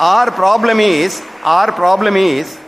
Our problem is, our problem is,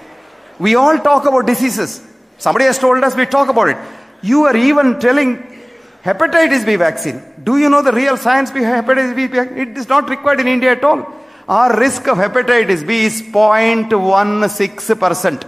we all talk about diseases. Somebody has told us we talk about it. You are even telling hepatitis B vaccine. Do you know the real science behind hepatitis B vaccine? It is not required in India at all. Our risk of hepatitis B is 0.16%.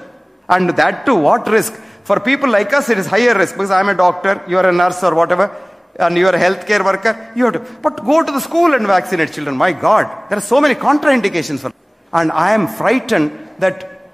And that too, what risk? For people like us, it is higher risk because I'm a doctor, you are a nurse or whatever, and you are a healthcare worker. You have to, but go to the school and vaccinate children. My God, there are so many contraindications for. And I am frightened that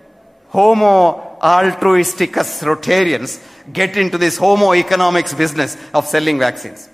Homo altruisticus Rotarians get into this Homo economicus business of selling vaccines.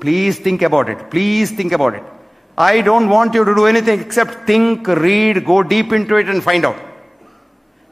Please think about it. Please think about it. I don't want you to do anything except think, read, go deep into it and find out.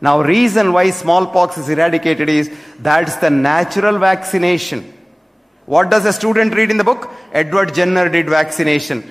Now, reason why smallpox is eradicated is that's the natural vaccination. What does a student read in the book? Edward Jenner did vaccination.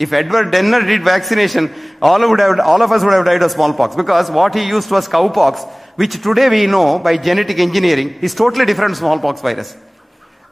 If Edward Jenner did vaccination, all, would have, all of us would have died of smallpox because what he used was cowpox, which today we know by genetic engineering is totally different smallpox virus.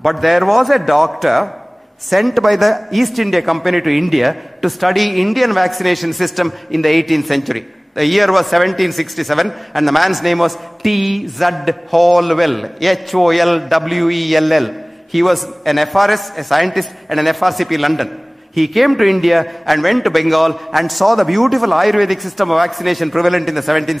But there was a doctor sent by the East India Company to India to study Indian vaccination system in the 18th century. The year was 1767 and the man's name was T. Z. Holwell, H-O-L-W-E-L-L. He was an FRS, a scientist and an FRCP London. He came to India and went to Bengal and saw the beautiful Ayurvedic system of vaccination prevalent in the 17th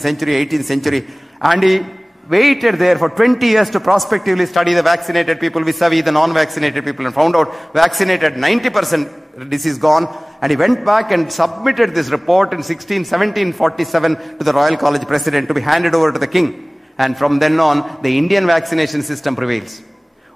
century, 18th century. And he waited there for 20 years to prospectively study the vaccinated people vis-a-vis the non-vaccinated people and found out vaccinated 90% disease gone. And he went back and submitted this report in 16, 1747 to the Royal College President to be handed over to the king. And from then on, the Indian vaccination system prevails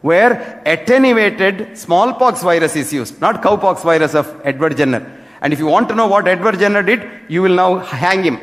where attenuated smallpox virus is used, not cowpox virus of Edward Jenner. And if you want to know what Edward Jenner did, you will now hang him.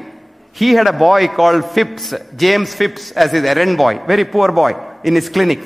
He had a boy called Phipps, James Phipps, as his errand boy, very poor boy, in his clinic.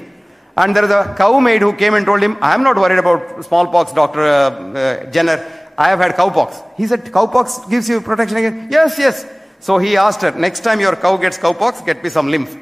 And there is a cow maid who came and told him, I am not worried about smallpox, Dr. Uh, uh, Jenner. I have had cowpox. He said, Cowpox gives you protection against. Yes, yes. So he asked her, Next time your cow gets cowpox, get me some lymph.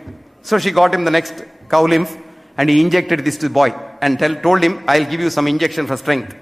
So she got him the next cow lymph and he injected this to the boy and tell, told him, I'll give you some injection for strength.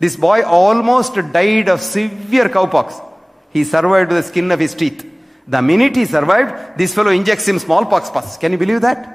This boy almost died of severe cowpox. He survived with the skin of his teeth. The minute he survived, this fellow injects him smallpox pus. Can you believe that?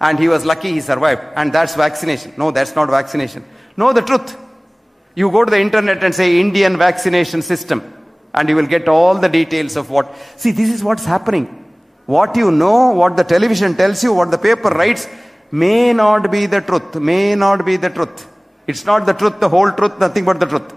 And he was lucky he survived. And that's vaccination. No, that's not vaccination. Know the truth. You go to the internet and say Indian vaccination system, and you will get all the details of what. See, this is what's happening. What you know, what the television tells you, what the paper writes, may not be the truth, may not be the truth. It's not the truth, the whole truth, nothing but the truth.